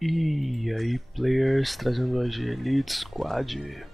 E aí players, trazendo hoje Elite Squad.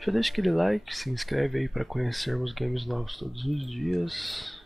Já deixa aquele like, se inscreve aí para conhecermos games novos todos os dias.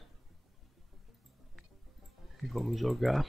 E vamos jogar.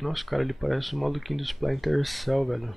Nossa, cara, ele parece um maluquinho do Splinter Cell, velho.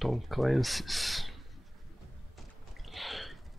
Tom Clancy's.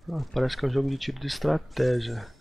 Ah, parece que é um jogo de tiro de estratégia.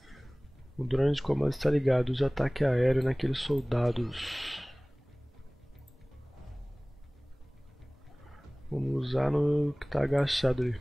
O drone de comando está ligado. Use ataque aéreo naqueles soldados. Vamos usar no que está agachado ali.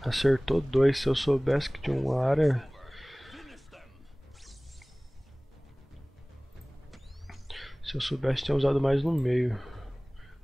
Acertou dois. Se eu soubesse que tinha uma área... Se eu soubesse tinha usado mais no meio.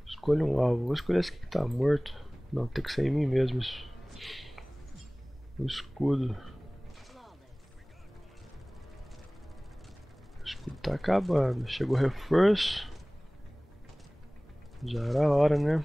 Escolha um alvo. Vou escolher esse que está morto. Não, tem que ser em mim mesmo isso. O escudo. O escudo tá acabando. Chegou reforço. Já era a hora, né?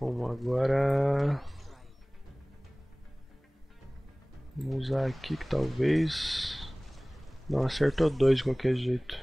Vamos agora... Vamos usar aqui que talvez... Não, acertou dois de qualquer jeito.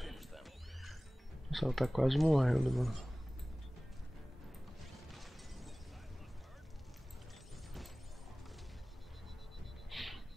Nossa, ela tá quase morrendo, mano.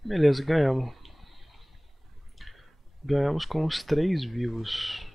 Beleza, ganhamos. Ganhamos com os três vivos.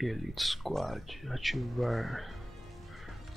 Elite Squad, ativar.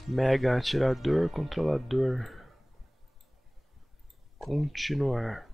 Mega atirador, controlador. Continuar.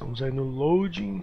Estamos aí no loading.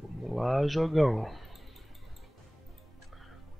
Vamos lá, jogão.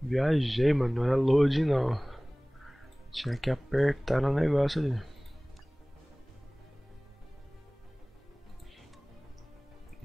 Viajei, mano. Não é loading, não. Tinha que apertar no negócio ali.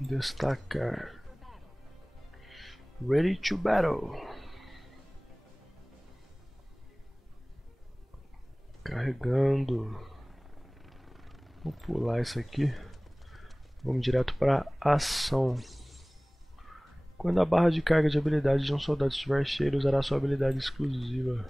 Destacar. Ready to battle. Carregando. Vou pular isso aqui. Vamos direto para ação. Quando a barra de carga de habilidade de um soldado estiver cheia, usará sua habilidade exclusiva.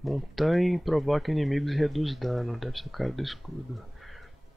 Montanha provoca inimigos e reduz dano. Deve ser o cara do escudo.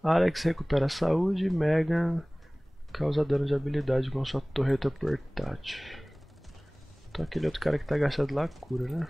Alex recupera a saúde. Mega causa dano de habilidade com sua torreta portátil. Então aquele outro cara que está agachado lá cura, né?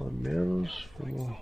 A menos. Vamos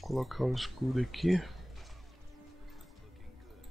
colocar um escudo aqui.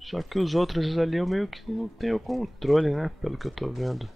Só que os outros ali eu meio que não tenho controle, né? Pelo que eu tô vendo.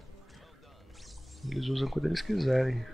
Eles usam quando eles quiserem.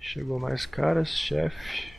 Chegou mais caras, chefe.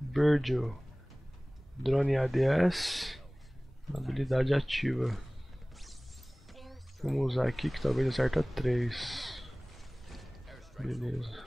Virgil. Drone ADS. Habilidade ativa. Vamos usar aqui que talvez acerta 3. Beleza.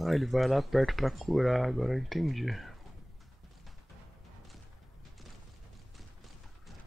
Ah, ele vai lá perto pra curar, agora eu entendi.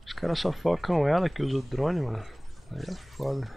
Os caras só focam ela que usa o drone, mano. Aí é foda.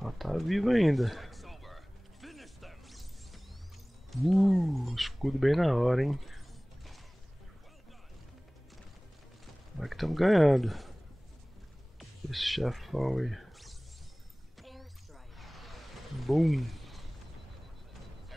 Ela tá viva ainda. Uh, escudo bem na hora, hein. Vai que estamos ganhando. Esse chefão aí. Boom.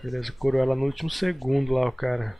Beleza, curou ela no último segundo lá, o cara.